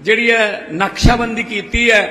ਜਿਹੜੀ ਹੈ ਨਕਸ਼ਾਬੰਦੀ ਕੀਤੀ ਹੈ,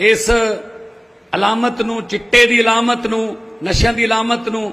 ਇਸ ਅਲਾਮਤ ਨੂੰ, ਚਿੱਟੇ ਦੀ ਅਲਾਮਤ ਨੂੰ, ਨਸ਼ਿਆਂ ਦੀ ਅਲਾਮਤ ਨੂੰ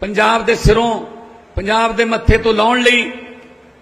ਪੰਜਾਬ ਦੇ ਸਿਰੋਂ, ਪੰਜਾਬ ਦੇ ਮੱਥੇ ਤੋਂ ਲਾਉਣ ਲਈ,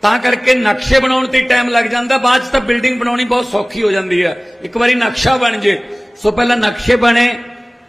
ਤਾਂ ਕਰਕੇ ਨਕਸ਼ੇ ਬਣਾਉਣ ਤੇ ਟਾਈਮ ਲੱਗ ਜਾਂਦਾ, ਬਾਅਦ ਚ ਤਾਂ ਬਿਲਡਿੰਗ ਬਣਾਉਣੀ ਬਹੁਤ ਸੌਖੀ ਹੋ ਜਾਂਦੀ ਹੈ। ਇੱਕ ਵਾਰੀ ਨਕਸ਼ਾ ਬਣ ਜੇ, ਸੋ ਪਹਿਲਾਂ ਨਕਸ਼ੇ ਬਣੇ,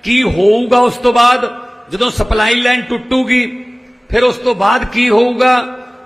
ਕੀ ਹੋਊਗਾ ਉਸ ਤੋਂ ਬਾਅਦ, ਜਦੋਂ ਸਪਲਾਈ ਲਾਈਨ ਟੁੱਟੂਗੀ, ਫਿਰ ਉਸ ਤੋਂ ਬਾਅਦ ਕੀ ਹੋਊਗਾ,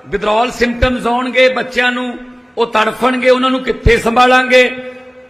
ਵਿਦਰੋਲ ਸਿੰਪਟਮਸ ਆਉਣਗੇ ਬੱਚਿਆਂ ਨੂੰ ਉਹ ਤੜਫਣਗੇ, ਉਹਨਾਂ ਨੂੰ ਕਿੱਥੇ ਸੰਭਾਲਾਂਗੇ?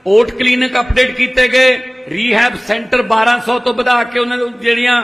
ਓਟ ਕਲੀਨਿਕ ਅਪਡੇਟ ਕੀਤੇ ਗਏ। ਰੀਹੈਬ ਸੈਂਟਰ 1200 ਤੋਂ ਵਧਾ ਕੇ ਉਹਨਾਂ ਨੂੰ ਜਿਹੜੀਆਂ,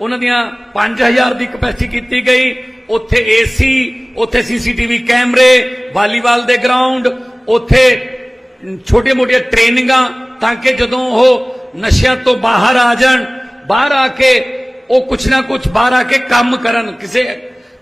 ਉਹਨਾਂ ਦੀਆਂ 5000 ਦੀ ਕਪੈਸਿਟੀ ਕੀਤੀ ਗਈ। ਉੱਥੇ ਏਸੀ ਉੱਥੇ ਸੀਸੀਟੀਵੀ ਕੈਮਰੇ, ਵਾਲੀਬਾਲ ਦੇ ਗਰਾਊਂਡ ਉੱਥੇ ਛੋਟੀਆਂ-ਮੋਟੀਆਂ ਟ੍ਰੇਨਿੰਗਾਂ, ਤਾਂ ਕਿ ਜਦੋਂ ਉਹ ਨਸ਼ਿਆਂ ਤੋਂ ਬਾਹਰ ਆ ਜਾਣ, ਬਾਹਰ ਆ ਕੇ ਉਹ ਕੁਛ ਨਾ ਕੁਛ ਬਾਹਰ ਆ ਕੇ ਕੰਮ ਕਰਨ, ਕਿਸੇ,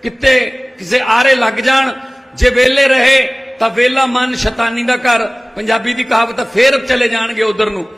ਕਿਤੇ ਕਿਸੇ ਆਰੇ ਲੱਗ ਜਾਣ, ਜੇ ਵਿਹਲੇ ਰਹੇ ਤਾਂ ਵੇਲਾ ਮਨ ਸ਼ੈਤਾਨੀ ਦਾ ਘਰ ਪੰਜਾਬੀ ਦੀ ਕਹਾਵਤ ਆ, ਫੇਰ ਚਲੇ ਜਾਣਗੇ ਉਧਰ ਨੂੰ।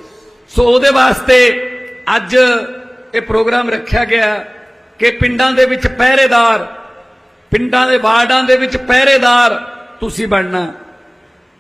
ਸੋ ਉਹਦੇ ਵਾਸਤੇ ਅੱਜ ਇਹ ਪ੍ਰੋਗਰਾਮ ਰੱਖਿਆ ਗਿਆ ਕਿ ਪਿੰਡਾਂ ਦੇ ਵਿੱਚ ਪਹਿਰੇਦਾਰ ਪਿੰਡਾਂ ਦੇ ਵਾਰਡਾਂ ਦੇ ਵਿੱਚ ਪਹਿਰੇਦਾਰ ਤੁਸੀਂ ਬਣਨਾ।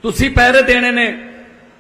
ਤੁਸੀਂ ਪਹਿਰੇ ਦੇਣੇ ਨੇ।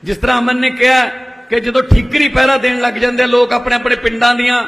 ਜਿਸ ਤਰ੍ਹਾਂ ਅਮਨ ਨੇ ਕਿਹਾ ਕਿ ਜਦੋਂ ਠੀਕਰੀ ਪਹਿਰਾ ਦੇਣ ਲੱਗ ਜਾਂਦੇ ਆ ਲੋਕ ਆਪਣੇ ਆਪਣੇ ਪਿੰਡਾਂ ਦੀਆਂ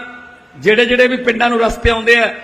ਜਿਹੜੇ ਜਿਹੜੇ ਵੀ ਪਿੰਡਾਂ ਨੂੰ ਰਸਤੇ ਆਉਂਦੇ ਆ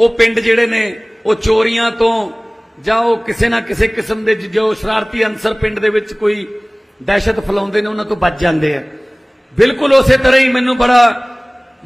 ਉਹ ਪਿੰਡ ਜਿਹੜੇ ਨੇ ਉਹ ਚੋਰੀਆਂ ਤੋਂ ਜਾਂ ਉਹ ਕਿਸੇ ਨਾ ਕਿਸੇ ਕਿਸਮ ਦੇ ਜੋ ਸ਼ਰਾਰਤੀ ਅੰਸਰ ਪਿੰਡ ਦੇ ਵਿੱਚ ਕੋਈ ਦਹਿਸ਼ਤ ਫੈਲਾਉਂਦੇ ਨੇ, ਉਹਨਾਂ ਤੋਂ ਬਚ ਜਾਂਦੇ ਆ। ਬਿਲਕੁਲ ਉਸੇ ਤਰ੍ਹਾਂ ਹੀ ਮੈਨੂੰ ਬੜਾ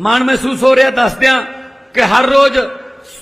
ਮਾਣ ਮਹਿਸੂਸ ਹੋ ਰਿਹਾ, ਦੱਸਦਿਆਂ ਕਿ ਹਰ ਰੋਜ਼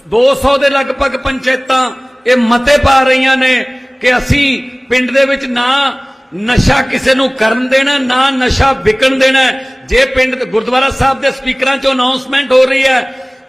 200 ਦੇ ਲਗਭਗ ਪੰਚਾਇਤਾਂ ਇਹ ਮਤੇ ਪਾ ਰਹੀਆਂ ਨੇ ਕਿ ਅਸੀਂ ਪਿੰਡ ਦੇ ਵਿੱਚ ਨਾ ਨਸ਼ਾ ਕਿਸੇ ਨੂੰ ਕਰਨ ਦੇਣਾ, ਨਾ ਨਸ਼ਾ ਵਿਕਣ ਦੇਣਾ। ਜੇ ਪਿੰਡ ਗੁਰਦੁਆਰਾ ਸਾਹਿਬ ਦੇ ਸਪੀਕਰਾਂ ਚੋਂ ਅਨਾਉਂਸਮੈਂਟ ਹੋ ਰਹੀ ਹੈ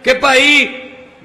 ਕਿ ਭਾਈ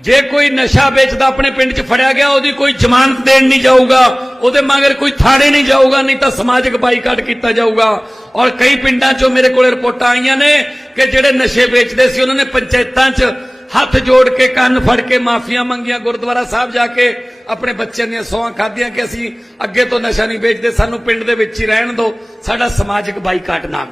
ਜੇ ਕੋਈ ਨਸ਼ਾ ਵੇਚਦਾ ਆਪਣੇ ਪਿੰਡ 'ਚ ਫੜਿਆ ਗਿਆ, ਉਹਦੀ ਕੋਈ ਜ਼ਮਾਨਤ ਦੇਣ ਨਹੀਂ ਜਾਊਗਾ, ਉਹਦੇ ਮਗਰ ਕੋਈ ਥਾਣੇ ਨਹੀਂ ਜਾਊਗਾ, ਨਹੀਂ ਤਾਂ ਸਮਾਜਿਕ ਬਾਈਕਾਟ ਕੀਤਾ ਜਾਊਗਾ। ਔਰ ਕਈ ਪਿੰਡਾਂ 'ਚੋਂ ਮੇਰੇ ਕੋਲ ਰਿਪੋਰਟਾਂ ਆਈਆਂ ਨੇ ਕਿ ਜਿਹੜੇ ਨਸ਼ੇ ਵੇਚਦੇ ਸੀ, ਉਹਨਾਂ ਨੇ ਪੰਚਾਇਤਾਂ 'ਚ ਹੱਥ ਜੋੜ ਕੇ ਕੰਨ ਫੜ ਕੇ ਮਾਫੀਆਂ ਮੰਗੀਆਂ, ਗੁਰਦੁਆਰਾ ਸਾਹਿਬ ਜਾ ਕੇ ਆਪਣੇ ਬੱਚਿਆਂ ਦੀਆਂ ਸੌਹਾਂ ਖਾਧੀਆਂ ਕਿ ਅਸੀਂ ਅੱਗੇ ਤੋਂ ਨਸ਼ਾ ਨਹੀਂ ਵੇਚਦੇ, ਸਾਨੂੰ ਪਿੰਡ ਦੇ ਵਿੱਚ ਹੀ ਰਹਿਣ ਦਿਓ, ਸਾਡਾ ਸਮਾਜਿਕ ਬਾਈਕਾਟ ਨਾ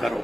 ਕਰੋ।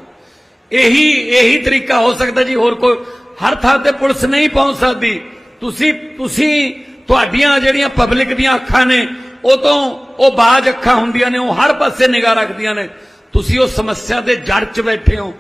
ਇਹੀ ਇਹੀ ਤਰੀਕਾ ਹੋ ਸਕਦਾ ਜੀ, ਹੋਰ ਕੋਈ ਹਰ ਥਾਂ ਤੇ ਪੁਲਿਸ ਨਹੀਂ ਪਹੁੰਚ ਸਕਦੀ। ਤੁਸੀਂ ਤੁਸੀਂ, ਤੁਹਾਡੀਆਂ ਜਿਹੜੀਆਂ ਪਬਲਿਕ ਦੀਆਂ ਅੱਖਾਂ ਨੇ, ਉਹ ਤੋਂ, ਉਹ ਬਾਜ ਅੱਖਾਂ ਹੁੰਦੀਆਂ ਨੇ, ਉਹ ਹਰ ਪਾਸੇ ਨਿਗਾਹ ਰੱਖਦੀਆਂ ਨੇ। ਤੁਸੀਂ ਉਹ ਸਮੱਸਿਆ ਦੇ ਜੜ 'ਚ ਬੈਠੇ ਹੋ।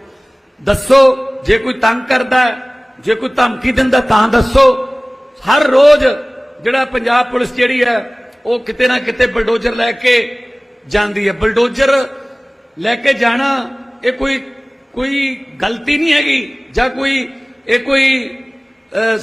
ਦੱਸੋ, ਜੇ ਕੋਈ ਤੰਗ ਕਰਦਾ, ਜੇ ਕੋਈ ਧਮਕੀ ਦਿੰਦਾ, ਤਾਂ ਦੱਸੋ। ਹਰ ਰੋਜ਼ ਜਿਹੜਾ ਪੰਜਾਬ ਪੁਲਿਸ ਜਿਹੜੀ ਹੈ, ਉਹ ਕਿਤੇ ਨਾ ਕਿਤੇ ਬਲਡੋਜ਼ਰ ਲੈ ਕੇ ਜਾਂਦੀ ਹੈ। ਬਲਡੋਜ਼ਰ ਲੈ ਕੇ ਜਾਣਾ, ਇਹ ਕੋਈ ਕੋਈ ਗਲਤੀ ਨਹੀਂ ਹੈਗੀ। ਜਾਂ ਕੋਈ, ਇਹ ਕੋਈ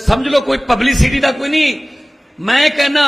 ਸਮਝ ਲਓ ਕੋਈ ਪਬਲਿਸਿਟੀ ਦਾ ਕੋਈ ਨਹੀਂ। ਮੈਂ ਕਹਿੰਨਾ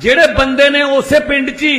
ਜਿਹੜੇ ਬੰਦੇ ਨੇ ਉਸੇ ਪਿੰਡ 'ਚ ਹੀ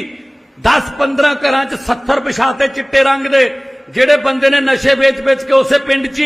10 15 ਘਰਾਂ 'ਚ 70 ਵਿਛਾਤੇ ਚਿੱਟੇ ਰੰਗ ਦੇ, ਜਿਹੜੇ ਬੰਦੇ ਨੇ ਨਸ਼ੇ ਵੇਚ-ਵੇਚ ਕੇ ਉਸੇ ਪਿੰਡ 'ਚ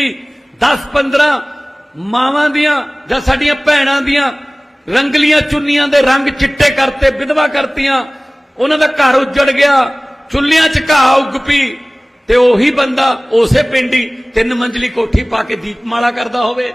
10 15 ਮਾਵਾਂ ਦੀਆਂ ਜਾਂ ਸਾਡੀਆਂ ਭੈਣਾਂ ਦੀਆਂ ਰੰਗਲੀਆਂ ਚੁੰਨੀਆਂ ਦੇ ਰੰਗ ਚਿੱਟੇ ਕਰਤੇ, ਵਿਧਵਾ ਕਰਤੀਆਂ, ਉਹਨਾਂ ਦਾ ਘਰ ਉੱਜੜ ਗਿਆ, ਚੁੱਲ੍ਹਿਆਂ 'ਚ ਘਾਹ ਉੱਗ ਪਈ ਤੇ ਉਹੀ ਬੰਦਾ ਉਸੇ ਪਿੰਡ ਹੀ ਤਿੰਨ ਮੰਜ਼ਲੀ ਕੋਠੀ ਪਾ ਕੇ ਦੀਪਮਾਲਾ ਕਰਦਾ ਹੋਵੇ।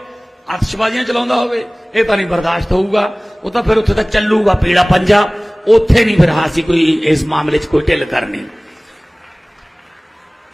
ਅਤਸ਼ਬਾਜ਼ੀਆਂ ਚਲਾਉਂਦਾ ਹੋਵੇ, ਇਹ ਤਾਂ ਨਹੀਂ ਬਰਦਾਸ਼ਤ ਹੋਊਗਾ। ਉਹ ਤਾਂ ਫਿਰ ਉੱਥੇ ਤਾਂ ਚੱਲੂਗਾ ਪੀੜਾ ਪੰਜਾ। ਉੱਥੇ ਨਹੀਂ ਫਿਰ ਹਾਸੀ ਕੋਈ ਇਸ ਮਾਮਲੇ 'ਚ ਕੋਈ ਢਿੱਲ ਕਰਨੀ।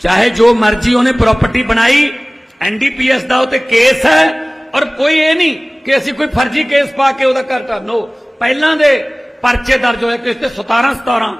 ਚਾਹੇ ਜੋ ਮਰਜ਼ੀ ਉਹਨੇ ਪ੍ਰਾਪਰਟੀ ਬਣਾਈ ਐਨਡੀਪੀਐਸ ਦਾ ਉਹ ਕੇਸ ਹੈ, ਔਰ ਕੋਈ ਇਹ ਨਹੀਂ ਕਿ ਅਸੀਂ ਕੋਈ ਫਰਜ਼ੀ ਕੇਸ ਪਾ ਕੇ ਉਹਦਾ ਘਰ ਢਾਨੋ ਪਹਿਲਾਂ ਦੇ ਪਰਚੇ ਦਰਜ ਹੋਏ, ਕਿਸ ਤੇ 17 17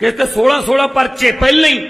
ਕਿਸ ਤੇ 16 16 ਪਰਚੇ ਪਹਿਲਾਂ ਹੀ।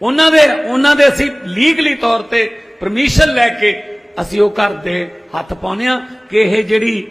ਉਹਨਾਂ ਦੇ ਉਹਨਾਂ ਦੇ ਅਸੀਂ ਲੀਗਲੀ ਤੌਰ ਤੇ ਪਰਮਿਸ਼ਨ ਲੈ ਕੇ ਅਸੀਂ ਉਹ ਘਰ ਦੇ ਹੱਥ ਪਾਉਨੇ ਆ ਕਿ ਇਹ ਜਿਹੜੀ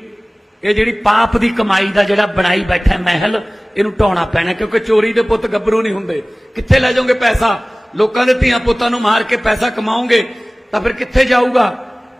ਇਹ ਜਿਹੜੀ ਪਾਪ ਦੀ ਕਮਾਈ ਦਾ ਜਿਹੜਾ ਬਣਾਈ ਬੈਠਾ ਮਹਿਲ, ਇਹਨੂੰ ਢਾਉਣਾ ਪੈਣਾ, ਕਿਉਂਕਿ ਚੋਰੀ ਦੇ ਪੁੱਤ ਗੱਭਰੂ ਨਹੀਂ ਹੁੰਦੇ। ਕਿੱਥੇ ਲੈ ਜਾਓਗੇ ਪੈਸਾ? ਲੋਕਾਂ ਦੇ ਧੀਆਂ ਪੁੱਤਾਂ ਨੂੰ ਮਾਰ ਕੇ ਪੈਸਾ ਕਮਾਓਗੇ, ਤਾਂ ਫਿਰ ਕਿੱਥੇ ਜਾਊਗਾ?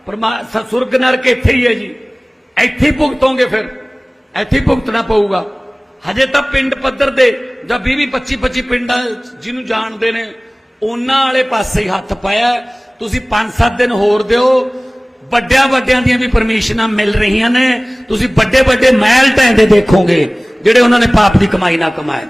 ਪਰਮਾ ਸੁਰਗ ਨਰਕ ਇੱਥੇ ਹੀ ਹੈ ਜੀ। ਇੱਥੇ ਹੀ ਭੁਗਤੋਗੇ ਫਿਰ। ਇੱਥੇ ਹੀ ਭੁਗਤਣਾ ਪਊਗਾ। ਹਜੇ ਤਾਂ ਪਿੰਡ ਪੱਧਰ ਦੇ ਜਾਂ 20 20 25 25 ਪਿੰਡਾਂ ਜਿਹਨੂੰ ਜਾਣਦੇ ਨੇ, ਉਹਨਾਂ ਵਾਲੇ ਪਾਸੇ ਹੀ ਹੱਥ ਪਾਇਆ। ਤੁਸੀਂ 5-7 ਦਿਨ ਹੋਰ ਦਿਓ। ਵੱਡਿਆਂ ਵੱਡਿਆਂ ਦੀਆਂ ਵੀ ਪਰਮਿਸ਼ਨਾਂ ਮਿਲ ਰਹੀਆਂ ਨੇ। ਤੁਸੀਂ ਵੱਡੇ ਵੱਡੇ ਮਹਿਲ ਢਹਿੰਦੇ ਦੇਖੋਗੇ ਜਿਹੜੇ ਉਹਨਾਂ ਨੇ ਪਾਪ ਦੀ ਕਮਾਈ ਨਾਲ ਕਮਾਏ।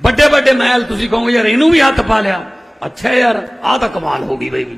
ਵੱਡੇ ਵੱਡੇ ਮਹਿਲ ਤੁਸੀਂ ਕਹੋਗੇ ਯਾਰ ਇਹਨੂੰ ਵੀ ਹੱਥ ਪਾ ਲਿਆ। ਅੱਛਾ ਯਾਰ ਆਹ ਤਾਂ ਕਮਾਲ ਹੋ ਗਈ ਬਈ। ਵੀ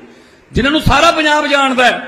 ਜਿਨ੍ਹਾਂ ਨੂੰ ਸਾਰਾ ਪੰਜਾਬ ਜਾਣਦਾ ਹੈ,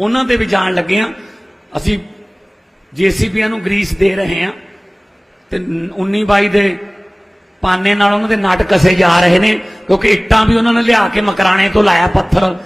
ਉਹਨਾਂ ਤੇ ਵੀ ਜਾਣ ਲੱਗੇ ਆ ਅਸੀਂ ਜੀਸੀਬੀਆਂ ਨੂੰ ਗਰੀਸ ਦੇ ਰਹੇ ਹਾਂ। ਤੇ 19 22 ਦੇ ਪਾਨੇ ਨਾਲ ਉਹਨਾਂ ਦੇ ਨਾਟ ਕਸੇ ਜਾ ਰਹੇ ਨੇ, ਕਿਉਂਕਿ ਇੱਟਾਂ ਵੀ ਉਹਨਾਂ ਨੇ ਲਿਆ ਕੇ ਮਕਰਾਣੇ ਤੋਂ ਲਾਇਆ ਪੱਥਰ।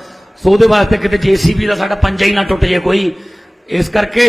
ਸੋ ਉਹਦੇ ਵਾਸਤੇ ਕਿਤੇ ਜੀਸੀਬੀ ਦਾ ਸਾਡਾ ਪੰਜਾ ਹੀ ਨਾ ਟੁੱਟ ਜੇ ਕੋਈ। ਇਸ ਕਰਕੇ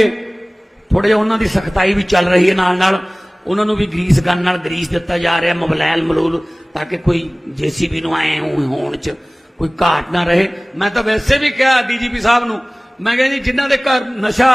ਥੋੜਾ ਜਿਹਾ ਉਹਨਾਂ ਦੀ ਸਖਤਾਈ ਵੀ ਚੱਲ ਰਹੀ ਹੈ ਨਾਲ ਨਾਲ ਉਹਨਾਂ ਨੂੰ ਵੀ ਗਰੀਸ ਗਨ ਨਾਲ ਗਰੀਸ ਦਿੱਤਾ ਜਾ ਰਿਹਾ, ਮਬਲੈਲ ਮਲੂਲ, ਤਾਂ ਕਿ ਕੋਈ ਜੀਸੀਬੀ ਨੂੰ ਆਏ ਹੋਣ ਚ ਕੋਈ ਘਾਟ ਨਾ ਰਹੇ। ਮੈਂ ਤਾਂ ਵੈਸੇ ਵੀ ਕਿਹਾ ਡੀਜੀਪੀ ਸਾਹਿਬ ਨੂੰ, ਮੈਂ ਕਿਹਾ ਜੀ, ਜਿਨ੍ਹਾਂ ਦੇ ਘਰ ਨਸ਼ਾ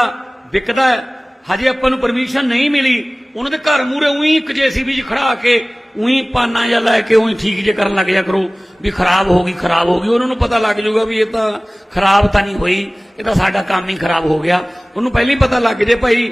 ਵਿਕਦਾ ਹੈ, ਹਜੇ ਆਪਾਂ ਨੂੰ ਪਰਮਿਸ਼ਨ ਨਹੀਂ ਮਿਲੀ, ਉਹਨਾਂ ਦੇ ਘਰ ਮੂਰੇ ਉਹੀ ਇੱਕ ਜੀਸੀਬੀ 'ਚ ਖੜਾ ਕੇ ਉਹੀ ਪਾਨਾ ਜਾਂ ਲੈ ਕੇ ਉਹੀ ਠੀਕ ਜੇ ਕਰਨ ਲੱਗ ਜਾ ਕਰੋ, ਵੀ ਖਰਾਬ ਹੋ ਗਈ, ਖਰਾਬ ਹੋ ਗਈ। ਉਹਨਾਂ ਨੂੰ ਪਤਾ ਲੱਗ ਜਾਊਗਾ ਵੀ ਇਹ ਤਾਂ ਖਰਾਬ ਤਾਂ ਨਹੀਂ ਹੋਈ, ਇਹ ਤਾਂ ਸਾਡਾ ਕੰਮ ਹੀ ਖਰਾਬ ਹੋ ਗਿਆ। ਉਹਨੂੰ ਪਹਿਲਾਂ ਹੀ ਪਤਾ ਲੱਗ ਜੇ ਭਾਈ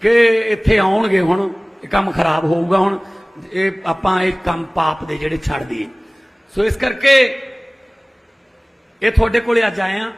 ਕਿ ਇੱਥੇ ਆਉਣਗੇ ਹੁਣ, ਇਹ ਕੰਮ ਖਰਾਬ ਹੋਊਗਾ ਹੁਣ। ਇਹ ਆਪਾਂ ਇਹ ਕੰਮ ਪਾਪ ਦੇ ਜਿਹੜੇ ਛੱਡ ਦਈਏ। ਸੋ ਇਸ ਕਰਕੇ ਇਹ ਤੁਹਾਡੇ ਕੋਲੇ ਅੱਜ ਆਏ ਆ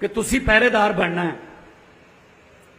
ਕਿ ਤੁਸੀਂ ਪਹਿਰੇਦਾਰ ਬਣਨਾ ਹੈ।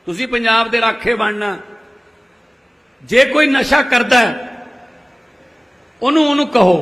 ਤੁਸੀਂ ਪੰਜਾਬ ਦੇ ਰਾਖੇ ਬਣਨਾ ਜੇ ਕੋਈ ਨਸ਼ਾ ਕਰਦਾ ਹੈ ਉਹਨੂੰ ਉਹਨੂੰ ਕਹੋ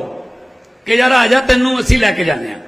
ਕਿ ਯਾਰ ਆ ਜਾ, ਤੈਨੂੰ ਅਸੀਂ ਲੈ ਕੇ ਜਾਂਦੇ ਆ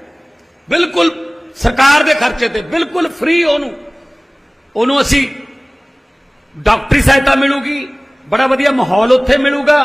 ਬਿਲਕੁਲ ਸਰਕਾਰ ਦੇ ਖਰਚੇ ਤੇ ਬਿਲਕੁਲ ਫ੍ਰੀ ਉਹਨੂੰ। ਉਹਨੂੰ ਅਸੀਂ ਡਾਕਟਰੀ ਸਹਾਇਤਾ ਮਿਲੂਗੀ, ਬੜਾ ਵਧੀਆ ਮਾਹੌਲ ਉੱਥੇ ਮਿਲੂਗਾ।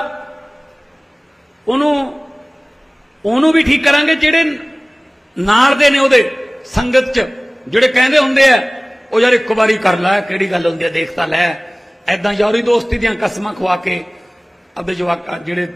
ਉਹਨੂੰ ਉਹਨੂੰ ਵੀ ਠੀਕ ਕਰਾਂਗੇ ਜਿਹੜੇ ਨਾਲ ਦੇ ਨੇ ਉਹਦੇ ਸੰਗਤ ਚ, ਜਿਹੜੇ ਕਹਿੰਦੇ ਹੁੰਦੇ ਆ, ਉਹ ਯਾਰ ਇੱਕ ਵਾਰੀ ਕਰ ਲੈ, ਕਿਹੜੀ ਗੱਲ ਹੁੰਦੀ ਹੈ ਦੇਖ ਤਾਂ ਲੈ। ਐਦਾਂ ਯਾਰੀ ਦੋਸਤੀ ਦੀਆਂ ਕਸਮਾਂ ਖਵਾ ਕੇ ਆਪਦੇ ਜਵਾਕ, ਜਿਹੜੇ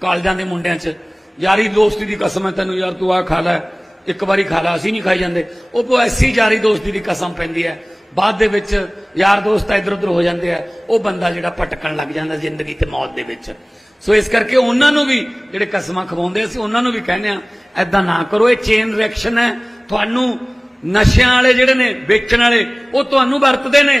ਕਾਲਜਾਂ ਦੇ ਮੁੰਡਿਆਂ ਚ, ਯਾਰੀ ਦੋਸਤੀ ਦੀ ਕਸਮ ਹੈ ਤੈਨੂੰ, ਯਾਰ ਤੂੰ ਆ ਖਾ ਲੈ, ਇੱਕ ਵਾਰੀ ਖਾ ਲੈ, ਅਸੀਂ ਨਹੀਂ ਖਾਈ ਜਾਂਦੇ। ਉਹ ਕੋ ਐਸੀ ਯਾਰੀ ਦੋਸਤੀ ਦੀ ਕਸਮ ਪੈਂਦੀ ਹੈ, ਬਾਅਦ ਦੇ ਵਿੱਚ ਯਾਰ ਦੋਸਤ ਇਧਰ ਉਧਰ ਹੋ ਜਾਂਦੇ ਆ, ਉਹ ਬੰਦਾ ਜਿਹੜਾ ਭਟਕਣ ਲੱਗ ਜਾਂਦਾ ਜ਼ਿੰਦਗੀ ਤੇ ਮੌਤ ਦੇ ਵਿੱਚ। ਸੋ ਇਸ ਕਰਕੇ ਉਹਨਾਂ ਨੂੰ ਵੀ ਜਿਹੜੇ ਕਸਮਾਂ ਖਵਾਉਂਦੇ ਅਸੀਂ ਉਹਨਾਂ ਨੂੰ ਵੀ ਕਹਿੰਦੇ ਆ ਐਦਾਂ ਨਾ ਕਰੋ, ਇਹ ਚੇਨ ਰਿਐਕਸ਼ਨ ਹੈ। ਤੁਹਾਨੂੰ ਨਸ਼ਿਆਂ ਵਾਲੇ ਜਿਹੜੇ ਨੇ, ਵੇਚਣ ਵਾਲੇ, ਉਹ ਤੁਹਾਨੂੰ ਵਰਤਦੇ ਨੇ।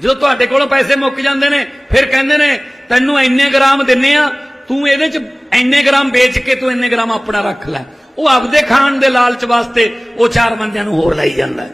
ਜਦੋਂ ਤੁਹਾਡੇ ਕੋਲੋਂ ਪੈਸੇ ਮੁੱਕ ਜਾਂਦੇ ਨੇ, ਫਿਰ ਕਹਿੰਦੇ ਨੇ, ਤੈਨੂੰ ਇੰਨੇ ਗ੍ਰਾਮ ਦਿੰਨੇ ਆ ਤੂੰ ਇਹਦੇ ਚ ਇੰਨੇ ਗ੍ਰਾਮ ਵੇਚ ਕੇ ਤੂੰ ਇੰਨੇ ਗ੍ਰਾਮ ਆਪਣਾ ਰੱਖ ਲੈ। ਉਹ ਆਪਦੇ ਖਾਣ ਦੇ ਲਾਲਚ ਵਾਸਤੇ ਉਹ ਚਾਰ ਬੰਦਿਆਂ ਨੂੰ ਹੋਰ ਲਾਈ ਜਾਂਦਾ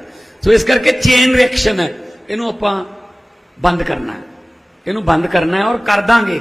ਸੋ ਇਸ ਕਰਕੇ ਚੇਨ ਰਿਐਕਸ਼ਨ ਹੈ। ਇਹਨੂੰ ਆਪਾਂ ਬੰਦ ਕਰਨਾ ਹੈ। ਇਹਨੂੰ ਬੰਦ ਕਰਨਾ ਹੈ ਔਰ ਕਰ ਦਾਂਗੇ।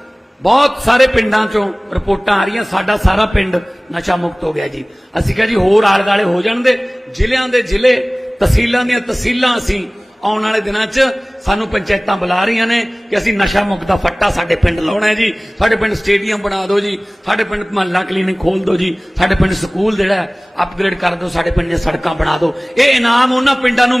ਬਹੁਤ ਸਾਰੇ ਪਿੰਡਾਂ ਚੋਂ ਰਿਪੋਰਟਾਂ ਆ ਰਹੀਆਂ। ਸਾਡਾ ਸਾਰਾ ਪਿੰਡ ਨਸ਼ਾ ਮੁਕਤ ਹੋ ਗਿਆ ਜੀ। ਅਸੀਂ ਕਿਹਾ ਜੀ ਹੋਰ ਆਲੇ ਦਾਲੇ ਹੋ ਜਾਣ ਦੇ। ਜ਼ਿਲ੍ਹਿਆਂ ਦੇ ਜ਼ਿਲ੍ਹੇ, ਤਹਿਸੀਲਾਂ ਦੀਆਂ ਤਹਿਸੀਲਾਂ ਅਸੀਂ ਆਉਣ ਵਾਲੇ ਦਿਨਾਂ 'ਚ ਸਾਨੂੰ ਪੰਚਾਇਤਾਂ ਬੁਲਾ ਰਹੀਆਂ ਨੇ ਕਿ ਅਸੀਂ ਨਸ਼ਾ ਮੁਕਤ ਦਾ ਫੱਟਾ ਸਾਡੇ ਪਿੰਡ ਲਾਉਣਾ ਹੈ ਜੀ। ਸਾਡੇ ਪਿੰਡ ਸਟੇਡੀਅਮ ਬਣਾ ਦਿਓ ਜੀ। ਸਾਡੇ ਪਿੰਡ ਮਹੱਲਾ ਕਲੀਨਿਕ ਖੋਲ ਦਿਓ ਜੀ। ਸਾਡੇ ਪਿੰਡ ਸਕੂਲ ਜਿਹੜਾ ਅਪਗ੍ਰੇਡ ਕਰ ਦਿਓ। ਸਾਡੇ ਪਿੰਡ ਦੀਆਂ ਸੜਕਾਂ ਬਣਾ ਦਿਓ। ਇਹ ਇਨਾਮ ਉਹਨਾਂ ਪਿੰਡਾਂ ਨੂੰ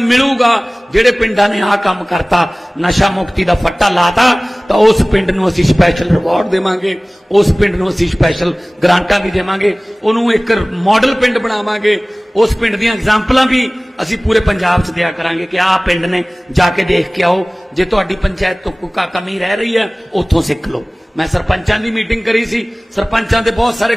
ਮਿਲੂਗਾ ਜਿਹੜੇ ਪਿੰਡਾਂ ਨੇ ਆਹ ਕੰਮ ਕਰਤਾ, ਨਸ਼ਾ ਮੁਕਤੀ ਦਾ ਫੱਟਾ ਲਾਤਾ। ਤਾਂ ਉਸ ਪਿੰਡ ਨੂੰ ਅਸੀਂ ਸਪੈਸ਼ਲ ਰਿਵਾਰਡ ਦੇਵਾਂਗੇ। ਉਸ ਪਿੰਡ ਨੂੰ ਅਸੀਂ ਸਪੈਸ਼ਲ ਗ੍ਰਾਂਟਾਂ ਵੀ ਦੇਵਾਂਗੇ। ਉਹਨੂੰ ਇੱਕ ਮਾਡਲ ਪਿੰਡ ਬਣਾਵਾਂਗੇ। ਉਸ ਪਿੰਡ ਦੀਆਂ ਐਗਜ਼ਾਮਪਲਾਂ ਵੀ ਅਸੀਂ ਪੂਰੇ ਪੰਜਾਬ 'ਚ ਦਿਆ ਕਰਾਂਗੇ ਕਿ ਆਹ ਪਿੰਡ ਨੇ ਜਾ ਕੇ ਦੇਖ ਕੇ ਆਓ। ਜੇ ਤੁਹਾਡੀ ਪੰਚਾਇਤ ਤੋਂ ਕੋਈ ਕਮੀ ਰਹਿ ਰਹੀ ਹੈ, ਉੱਥੋਂ ਸਿੱਖ ਲਓ। ਮੈਂ ਸਰਪੰਚਾਂ ਦੀ ਮੀਟਿੰਗ ਕਰੀ ਸੀ। ਸਰਪੰਚਾਂ ਦੇ ਬਹੁਤ ਸਾਰੇ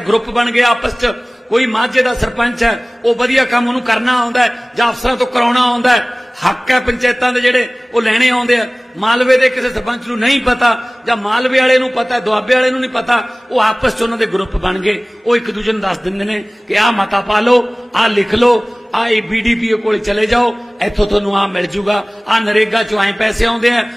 ਗਰੁੱਪ ਬਣ ਗਏ ਆਪਸ 'ਚ। ਕੋਈ ਮਾਝੇ ਦਾ ਸਰਪੰਚ ਹੈ, ਉਹ ਵਧੀਆ ਕੰਮ ਉਹਨੂੰ ਕਰਨਾ ਆਉਂਦਾ ਹੈ ਜਾਂ ਅਫਸਰਾਂ ਤੋਂ ਕਰਾਉਣਾ ਆਉਂਦਾ ਹੈ। ਹੱਕ ਹੈ ਪੰਚਾਇਤਾਂ ਦੇ ਜਿਹੜੇ ਉਹ ਲੈਣੇ ਆਉਂਦੇ ਆ। ਮਾਲਵੇ ਦੇ ਕਿਸੇ ਸਰਪੰਚ ਨੂੰ ਨਹੀਂ ਪਤਾ ਜਾਂ ਮਾਲਵੇ ਵਾਲੇ ਨੂੰ ਪਤਾ, ਦੁਆਬੇ ਵਾਲੇ ਨੂੰ ਨਹੀਂ ਪਤਾ, ਉਹ ਆਪਸ 'ਚ ਉਹਨਾਂ ਦੇ ਗਰੁੱਪ ਬਣ ਗਏ। ਉਹ ਇੱਕ ਦੂਜੇ ਨੂੰ ਦੱਸ ਦਿੰਦੇ ਨੇ ਕਿ ਆਹ ਮਤਾ ਪਾ ਲਓ, ਆਹ ਲਿਖ ਲਓ ਆ ਇਹ ਬੀਡੀਪੀਓ ਕੋਲ ਚਲੇ ਜਾਓ, ਇੱਥੋਂ ਤੁਹਾਨੂੰ ਆਹ ਮਿਲ ਜੂਗਾ। ਆ ਨਰੇਗਾ ਚੋਂ ਐ ਪੈਸੇ ਆਉਂਦੇ ਆ,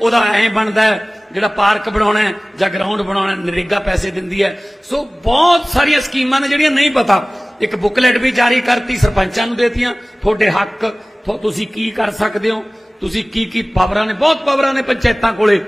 ਉਹਦਾ ਐ ਬਣਦਾ ਜਿਹੜਾ ਪਾਰਕ ਬਣਾਉਣਾ ਜਾਂ ਗਰਾਊਂਡ ਬਣਾਉਣਾ ਨਰੇਗਾ ਪੈਸੇ ਦਿੰਦੀ ਹੈ। ਸੋ ਬਹੁਤ ਸਾਰੀਆਂ ਸਕੀਮਾਂ ਨੇ ਜਿਹੜੀਆਂ ਨਹੀਂ ਪਤਾ। ਇੱਕ ਬੁਕਲੇਟ ਵੀ ਜਾਰੀ ਕਰਤੀ, ਸਰਪੰਚਾਂ ਨੂੰ ਦੇਤੀਆਂ, ਤੁਹਾਡੇ ਹੱਕ ਤੁਸੀਂ ਕੀ ਕਰ ਸਕਦੇ ਹੋ? ਤੁਸੀਂ ਕੀ ਕੀ ਪਾਵਰਾਂ ਨੇ? ਬਹੁਤ ਪਾਵਰਾਂ ਨੇ ਪੰਚਾਇਤਾਂ ਕੋਲੇ।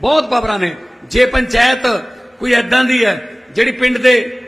ਬਹੁਤ ਪਾਵਰਾਂ ਨੇ। ਜੇ ਪੰਚਾਇਤ ਕੋਈ ਐਦਾਂ ਦੀ ਹੈ, ਜਿਹੜੀ ਪਿੰਡ ਦੇ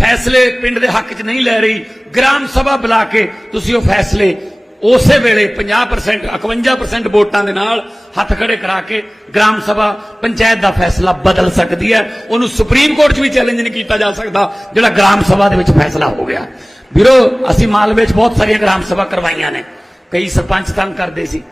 ਫੈਸਲੇ ਪਿੰਡ ਦੇ ਹੱਕ 'ਚ ਨਹੀਂ ਲੈ ਰਹੀ, ਗ੍ਰਾਮ ਸਭਾ ਬੁਲਾ ਕੇ ਤੁਸੀਂ ਉਹ ਫੈਸਲੇ ਉਸੇ ਵੇਲੇ 50% 51% ਵੋਟਾਂ ਦੇ ਨਾਲ ਹੱਥ ਖੜੇ ਕਰਾ ਕੇ ਗ੍ਰਾਮ ਸਭਾ ਪੰਚਾਇਤ ਦਾ ਫੈਸਲਾ ਬਦਲ ਸਕਦੀ ਹੈ। ਉਹਨੂੰ ਸੁਪਰੀਮ ਕੋਰਟ 'ਚ ਵੀ ਚੈਲੰਜ ਨਹੀਂ ਕੀਤਾ ਜਾ ਸਕਦਾ, ਜਿਹੜਾ ਗ੍ਰਾਮ ਸਭਾ ਦੇ ਵਿੱਚ ਫੈਸਲਾ ਹੋ ਗਿਆ। ਵੀਰੋ, ਅਸੀਂ ਮਾਲਵੇ 'ਚ ਬਹੁਤ ਸਾਰੀਆਂ ਗ੍ਰਾਮ ਸਭਾ ਕਰਵਾਈਆਂ ਨੇ। ਕਈ ਸਰਪੰਚ ਤੰਗ ਕਰਦੇ ਸੀ।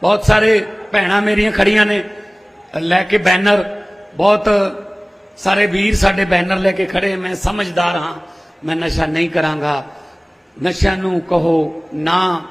ਬਹੁਤ ਸਾਰੇ ਭੈਣਾਂ ਮੇਰੀਆਂ ਖੜੀਆਂ ਨੇ। ਲੈ ਕੇ ਬੈਨਰ, ਬਹੁਤ ਸਾਰੇ ਵੀਰ ਸਾਡੇ ਬੈਨਰ ਲੈ ਕੇ ਖੜੇ। ਮੈਂ ਸਮਝਦਾਰ ਹਾਂ, ਮੈਂ ਨਸ਼ਾ ਨਹੀਂ ਕਰਾਂਗਾ। ਨਸ਼ਿਆਂ ਨੂੰ ਕਹੋ ਨਾ।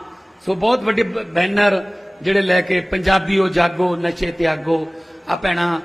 ਸੋ ਬਹੁਤ ਵੱਡੇ ਬੈਨਰ ਜਿਹੜੇ ਲੈ ਕੇ ਪੰਜਾਬੀਓ ਜਾਗੋ, ਨਸ਼ੇ ਤਿਆਗੋ। ਆ ਭੈਣਾਂ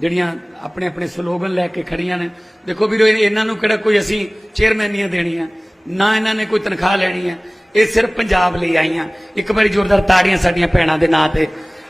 ਜਿਹੜੀਆਂ ਆਪਣੇ ਆਪਣੇ ਸਲੋਗਨ ਲੈ ਕੇ ਖੜੀਆਂ ਨੇ। ਦੇਖੋ ਵੀਰੋ ਇਹਨਾਂ ਨੂੰ ਕਿਹੜਾ ਕੋਈ ਅਸੀਂ ਚੇਅਰਮੈਨੀਆਂ ਦੇਣੀਆਂ, ਨਾ ਇਹਨਾਂ ਨੇ ਕੋਈ ਤਨਖਾਹ ਲੈਣੀ ਹੈ। ਇਹ ਸਿਰਫ ਪੰਜਾਬ ਲਈ ਆਈਆਂ। ਇੱਕ ਵਾਰੀ ਜ਼ੋਰਦਾਰ ਤਾੜੀਆਂ ਸਾਡੀਆਂ ਭੈਣਾਂ ਦੇ ਨਾਂ ਤੇ।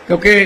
ਕਿਉਂਕਿ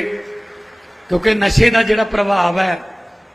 ਕਿਉਂਕਿ ਨਸ਼ੇ ਦਾ ਜਿਹੜਾ ਪ੍ਰਭਾਵ ਹੈ,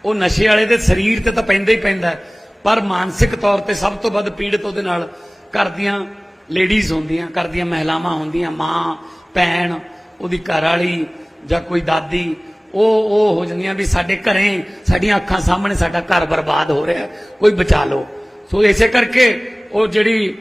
ਉਹ ਨਸ਼ੇ ਵਾਲੇ ਦੇ ਸਰੀਰ ਤੇ ਤਾਂ ਪੈਂਦਾ ਹੀ ਪੈਂਦਾ ਪਰ ਮਾਨਸਿਕ ਤੌਰ ਤੇ ਸਭ ਤੋਂ ਵੱਧ ਪੀੜਤ ਉਹਦੇ ਨਾਲ ਘਰ ਦੀਆਂ ਲੇਡੀਜ਼ ਹੁੰਦੀਆਂ, ਘਰ ਦੀਆਂ ਮਹਿਲਾਵਾਂ ਹੁੰਦੀਆਂ, ਮਾਂ, ਭੈਣ, ਉਹਦੀ ਘਰ ਵਾਲੀ ਜਾਂ ਕੋਈ ਦਾਦੀ। ਉਹ ਉਹ ਹੋ ਜਾਂਦੀਆਂ ਵੀ ਸਾਡੇ ਘਰੇ ਸਾਡੀਆਂ ਅੱਖਾਂ ਸਾਹਮਣੇ ਸਾਡਾ ਘਰ ਬਰਬਾਦ ਹੋ ਰਿਹਾ, ਕੋਈ ਬਚਾ ਲਓ। ਸੋ ਇਸੇ ਕਰਕੇ ਉਹ ਜਿਹੜੀ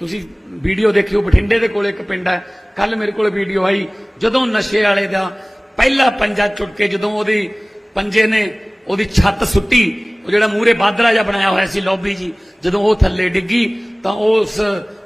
ਤੁਸੀਂ ਵੀਡੀਓ ਦੇਖਿਓ ਬਠਿੰਡੇ ਦੇ ਕੋਲ ਇੱਕ ਪਿੰਡ ਹੈ। ਕੱਲ ਮੇਰੇ ਕੋਲ ਵੀਡੀਓ ਆਈ, ਜਦੋਂ ਨਸ਼ੇ ਵਾਲੇ ਦਾ ਪਹਿਲਾ ਪੰਜਾ ਚੁੱਟ ਕੇ ਜਦੋਂ ਉਹਦੀ ਪੰਜੇ ਨੇ ਉਹਦੀ ਛੱਤ ਸੁੱਟੀ, ਉਹ ਜਿਹੜਾ ਮੂਰੇ ਬਾਦਰਾ ਜਿਹਾ ਬਣਾਇਆ ਹੋਇਆ ਸੀ ਲੌਬੀ ਜੀ, ਜਦੋਂ ਉਹ ਥੱਲੇ ਡਿੱਗੀ, ਤਾਂ ਉਸ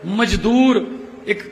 ਮਜ਼ਦੂਰ ਇੱਕ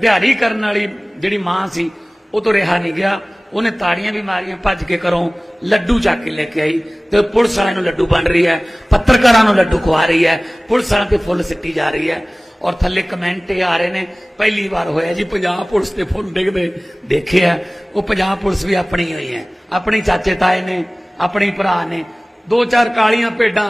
ਦਿਹਾੜੀ ਕਰਨ ਵਾਲੀ ਜਿਹੜੀ ਮਾਂ ਸੀ, ਉਹ ਤੋਂ ਰਿਹਾ ਨਹੀਂ ਗਿਆ। ਉਹਨੇ ਤਾੜੀਆਂ ਵੀ ਮਾਰੀਆਂ, ਭੱਜ ਕੇ ਘਰੋਂ ਲੱਡੂ ਚੱਕ ਕੇ ਲੈ ਕੇ ਆਈ ਤੇ ਪੁਲਿਸ ਵਾਲਿਆਂ ਨੂੰ ਲੱਡੂ ਬਣ ਰਹੀ ਹੈ, ਪੱਤਰਕਾਰਾਂ ਨੂੰ ਲੱਡੂ ਖਵਾ ਰਹੀ ਹੈ, ਪੁਲਿਸ ਵਾਲਿਆਂ ਤੇ ਫੁੱਲ ਸਿੱਟੀ ਜਾ ਰਹੀ ਹੈ ਔਰ ਥੱਲੇ ਕਮੈਂਟ ਆ ਰਹੇ ਨੇ, ਪਹਿਲੀ ਵਾਰ ਹੋਇਆ ਜੀ, ਪੰਜਾਬ ਪੁਲਿਸ ਤੇ ਫੁੱਲ ਡਿੱਗਦੇ ਦੇਖਿਆ, ਉਹ ਪੰਜਾਬ ਪੁਲਿਸ ਵੀ ਆਪਣੀ ਹੋਈ ਹੈ, ਆਪਣੀ ਚਾਚੇ ਤਾਏ ਨੇ, ਆਪਣੇ ਭਰਾ ਨੇ, ਦੋ ਚਾਰ ਕਾਲੀਆਂ ਭੇਡਾਂ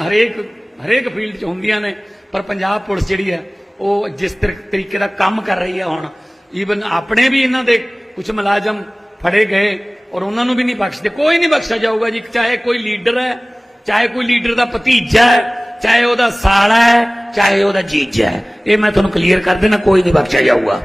ਹਰੇਕ ਹਰੇਕ ਫੀਲਡ 'ਚ ਹੁੰਦੀਆਂ ਨੇ, ਪਰ ਪੰਜਾਬ ਪੁਲਿਸ ਜਿਹੜੀ ਹੈ, ਉਹ ਜਿਸ ਤਰੀਕੇ ਦਾ ਕੰਮ ਕਰ ਰਹੀ ਹੈ ਹੁਣ ਈਵਨ ਆਪਣੇ ਵੀ ਇਹਨਾਂ ਦੇ ਕੁਝ ਮੁਲਾਜ਼ਮ ਫੜੇ ਗਏ ਔਰ ਉਹਨਾਂ ਨੂੰ ਵੀ ਨਹੀਂ ਬਖਸ਼ਦੇ। ਕੋਈ ਨਹੀਂ ਬਖਸ਼ਿਆ ਜਾਊਗਾ ਜੀ। ਚਾਹੇ ਕੋਈ ਲੀਡਰ ਹੈ, ਚਾਹੇ ਕੋਈ ਲੀਡਰ ਦਾ ਭਤੀਜਾ ਹੈ, ਚਾਹੇ ਉਹਦਾ ਸਾਲਾ ਹੈ, ਚਾਹੇ ਉਹਦਾ ਜੀਜਾ ਹੈ। ਇਹ ਮੈਂ ਤੁਹਾਨੂੰ ਕਲੀਅਰ ਕਰ ਦੇਣਾ ਕੋਈ ਨਹੀਂ ਬਖਸ਼ਿਆ ਜਾਊਗਾ।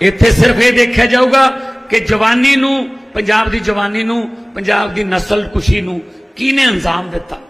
ਇੱਥੇ ਸਿਰਫ ਇਹ ਦੇਖਿਆ ਜਾਊਗਾ ਕਿ ਜਵਾਨੀ ਨੂੰ, ਪੰਜਾਬ ਦੀ ਜਵਾਨੀ ਨੂੰ, ਪੰਜਾਬ ਦੀ ਨਸਲ ਕੁਸ਼ੀ ਨੂੰ ਕਿਹਨੇ ਅੰਜਾਮ ਦਿੱਤਾ?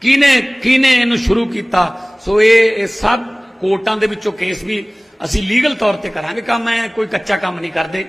ਕਿਹਨੇ ਕਿਹਨੇ ਇਹਨੂੰ ਸ਼ੁਰੂ ਕੀਤਾ? ਸੋ ਇਹ ਇਹ ਸਭ ਕੋਰਟਾਂ ਦੇ ਵਿੱਚੋਂ ਕੇਸ ਵੀ ਅਸੀਂ ਲੀਗਲ ਤੌਰ ਤੇ ਕਰਾਂਗੇ। ਕੰਮ ਹੈ ਕੋਈ ਕੱਚਾ ਕੰਮ ਨਹੀਂ ਕਰਦੇ।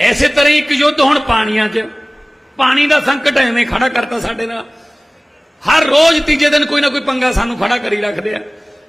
ਐਸੇ ਤਰ੍ਹਾਂ ਇੱਕ ਯੁੱਧ ਹੁਣ ਪਾਣੀਆਂ 'ਚ। ਪਾਣੀ ਦਾ ਸੰਕਟ ਐਵੇਂ ਖੜਾ ਕਰਤਾ ਸਾਡੇ ਨਾਲ। ਹਰ ਰੋਜ਼ ਤੀਜੇ ਦਿਨ ਕੋਈ ਨਾ ਕੋਈ ਪੰਗਾ ਸਾਨੂੰ ਖੜਾ ਕਰੀ ਰੱਖਦੇ ਆ।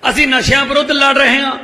ਅਸੀਂ ਨਸ਼ਿਆਂ ਵਿਰੁੱਧ ਲੜ ਰਹੇ ਹਾਂ।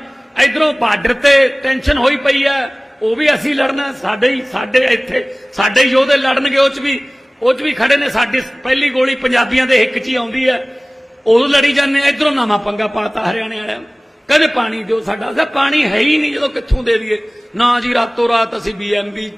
ਇਧਰੋਂ ਬਾਰਡਰ ਤੇ ਟੈਨਸ਼ਨ ਹੋਈ ਪਈ ਹੈ। ਉਹ ਵੀ ਅਸੀਂ ਲੜਨਾ ਸਾਡੇ ਹੀ ਸਾਡੇ ਇੱਥੇ ਸਾਡੇ ਯੋਧੇ ਲੜਨਗੇ, ਉਹ ਚ ਵੀ ਉਹ ਚ ਵੀ ਖੜੇ ਨੇ। ਸਾਡੀ ਪਹਿਲੀ ਗੋਲੀ ਪੰਜਾਬੀਆਂ ਦੇ ਹਿੱਕ 'ਚ ਹੀ ਆਉਂਦੀ ਹੈ। ਉਦੋਂ ਲੜੀ ਜਾਂਦੇ ਆ। ਇਧਰੋਂ ਨਵਾਂ ਪੰਗਾ ਪਾਤਾ ਹਰਿਆਣੇ ਵਾਲਿਆਂ ਨੂੰ। ਕਹਿੰਦੇ ਪਾਣੀ ਦਿਓ ਸਾਡਾ। ਅਸਾਂ ਪਾਣੀ ਹੈ ਹੀ ਨਹੀਂ ਜਦੋਂ ਕਿੱਥੋਂ ਦੇ ਦਈਏ। ਨਾ ਜੀ, ਰਾਤੋਂ ਰਾਤ ਅਸੀਂ ਬੀਐਮਬੀ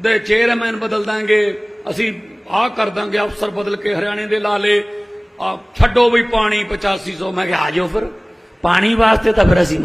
ਦੇ ਚੇਅਰਮੈਨ ਬਦਲ ਦਾਂਗੇ। ਅਸੀਂ ਆਹ ਕਰ ਦਾਂਗੇ, ਅਫਸਰ ਬਦਲ ਕੇ ਹਰਿਆਣੇ ਦੇ ਲਾ ਲੇ। ਆ ਛੱਡੋ ਵੀ ਪਾਣੀ 8500 ਮੈਂ ਕਿਹਾ, ਆ ਜਾਓ ਫਿਰ। ਪਾਣੀ ਵਾਸਤੇ ਤਾਂ ਫਿਰ ਅਸੀਂ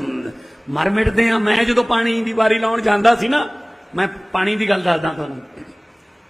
ਮਰ ਮਿਟਦੇ ਆ ਮੈਂ ਜਦੋਂ ਪਾਣੀ ਦੀ ਵਾਰੀ ਲਾਉਣ ਜਾਂਦਾ ਸੀ ਨਾ, ਮੈਂ ਪਾਣੀ ਦੀ ਗੱਲ ਦੱਸਦਾ ਤੁਹਾਨੂੰ।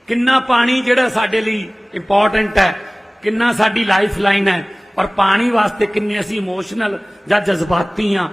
ਕਿੰਨਾ ਪਾਣੀ ਜਿਹੜਾ ਸਾਡੇ ਲਈ ਇੰਪੋਰਟੈਂਟ ਹੈ, ਕਿੰਨਾ ਸਾਡੀ ਲਾਈਫ ਲਾਈਨ ਹੈ ਔਰ ਪਾਣੀ ਵਾਸਤੇ ਕਿੰਨੇ ਅਸੀਂ ਇਮੋਸ਼ਨਲ ਜਾਂ ਜਜ਼ਬਾਤੀ ਆ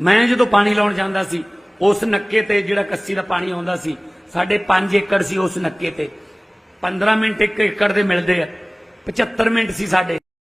ਮੈਂ ਜਦੋਂ ਪਾਣੀ ਲਾਉਣ ਜਾਂਦਾ ਸੀ ਉਸ ਨੱਕੇ ਤੇ ਜਿਹੜਾ ਕੱਸੀ ਦਾ ਪਾਣੀ ਆਉਂਦਾ ਸੀ, ਸਾਡੇ 5 ਏਕੜ ਸੀ ਉਸ ਨੱਕੇ ਤੇ। 15 ਮਿੰਟ ਇੱਕ ਏਕੜ ਦੇ ਮਿਲਦੇ ਆ 75 ਮਿੰਟ ਸੀ ਸਾਡੇ।